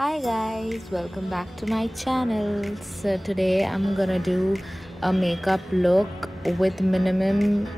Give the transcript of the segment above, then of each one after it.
Hi guys, welcome back to my channel. So today I'm gonna do a makeup look with minimum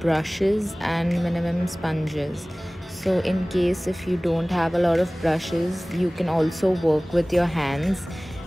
brushes and minimum sponges. So in case if you don't have a lot of brushes, you can also work with your hands,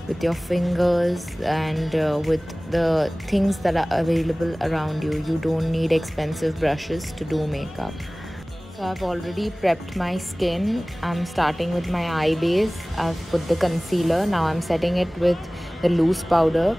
with your fingers and uh, with the things that are available around you. You don't need expensive brushes to do makeup. So I've already prepped my skin. I'm starting with my eye base. I've put the concealer. Now I'm setting it with the loose powder.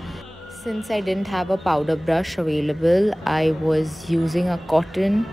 Since I didn't have a powder brush available, I was using a cotton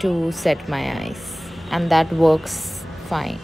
to set my eyes and that works fine.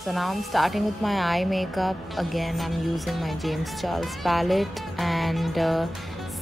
So now I'm starting with my eye makeup. Again, I'm using my James Charles palette and uh,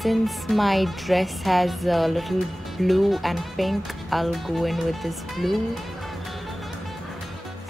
since my dress has a little blue and pink. I'll go in with this blue.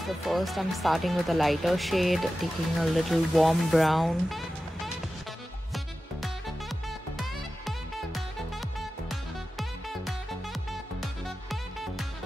So first I'm starting with a lighter shade taking a little warm brown.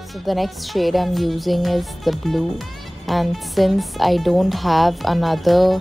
So the next shade I'm using is the blue. And since I don't have another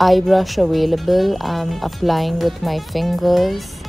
eye brush available I'm applying with my fingers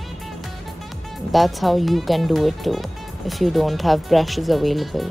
that's how you can do it too if you don't have brushes available.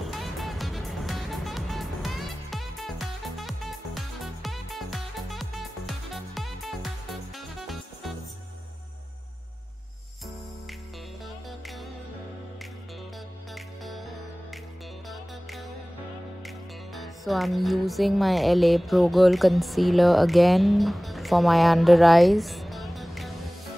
So I'm using my LA Pro Girl concealer again for my under eyes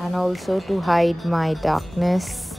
and also to hide my darkness,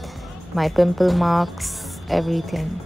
my pimple marks, everything.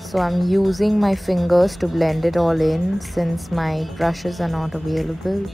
So I'm using my fingers to blend it all in since my brushes are not available.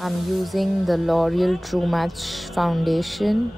I'm using the L'Oreal True Match foundation.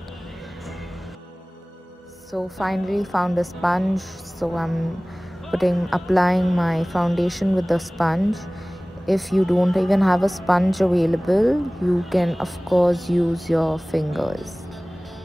So finally found a sponge so I'm putting applying my foundation with the sponge if you don't even have a sponge available you can of course use your fingers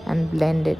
and blend it.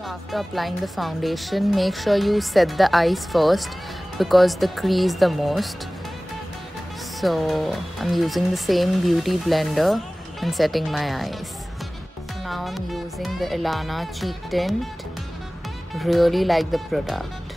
After applying the foundation make sure you set the eyes first because the crease the most so I'm using the same beauty blender and setting my eyes. Now I'm using the Ilana cheek tint. Really like the product.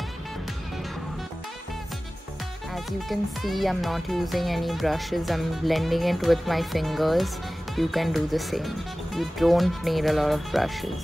As you can see I'm not using any brushes. I'm blending it with my fingers. You can do the same. You don't need a lot of brushes.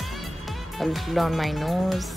A little on my nose.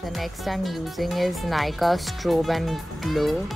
The next I'm using is Nykaa Strobe and Glow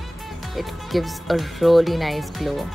it gives a really nice glow.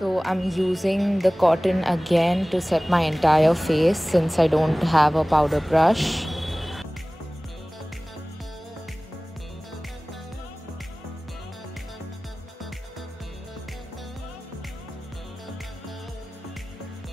So I'm using the cotton again to set my entire face since I don't have a powder brush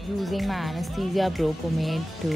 using my Anastasia Brow to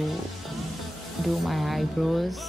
do my eyebrows.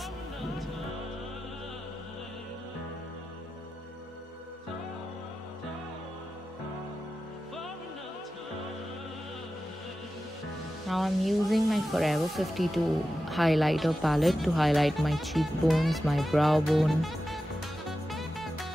Now I'm using my Forever 52 highlighter palette to highlight my cheekbones, my brow bone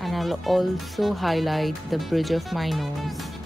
and I'll also highlight the bridge of my nose.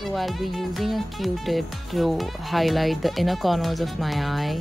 So I'll be using a q-tip to highlight the inner corners of my eye.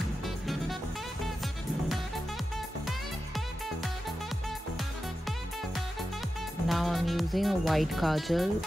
Now I'm using a white kajal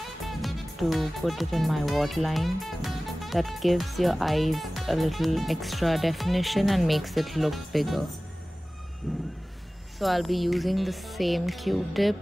to put it in my waterline that gives your eyes a little extra definition and makes it look bigger. So I'll be using the same q-tip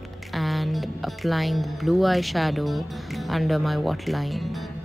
and applying the blue eyeshadow under my waterline.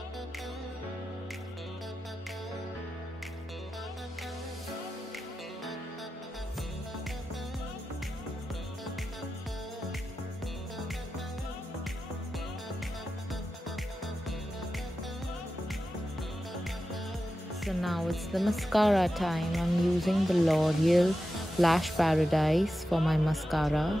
So now it's the mascara time. I'm using the L'Oreal Lash Paradise for my mascara.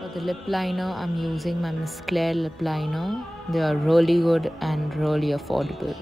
For the lip liner, I'm using my Miss Claire lip liner. They are really good and really affordable.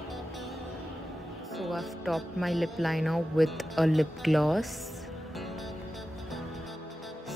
So I've topped my lip liner with a lip gloss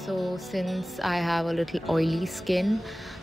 so since I have a little oily skin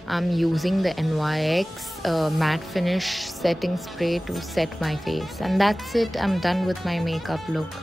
I'm using the NYX uh, matte finish setting spray to set my face. And that's it. I'm done with my makeup look.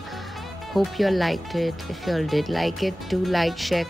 Hope you all liked it. If you all did like it do like share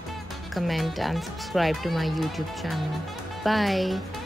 comment and subscribe to my youtube channel. Bye